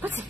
不去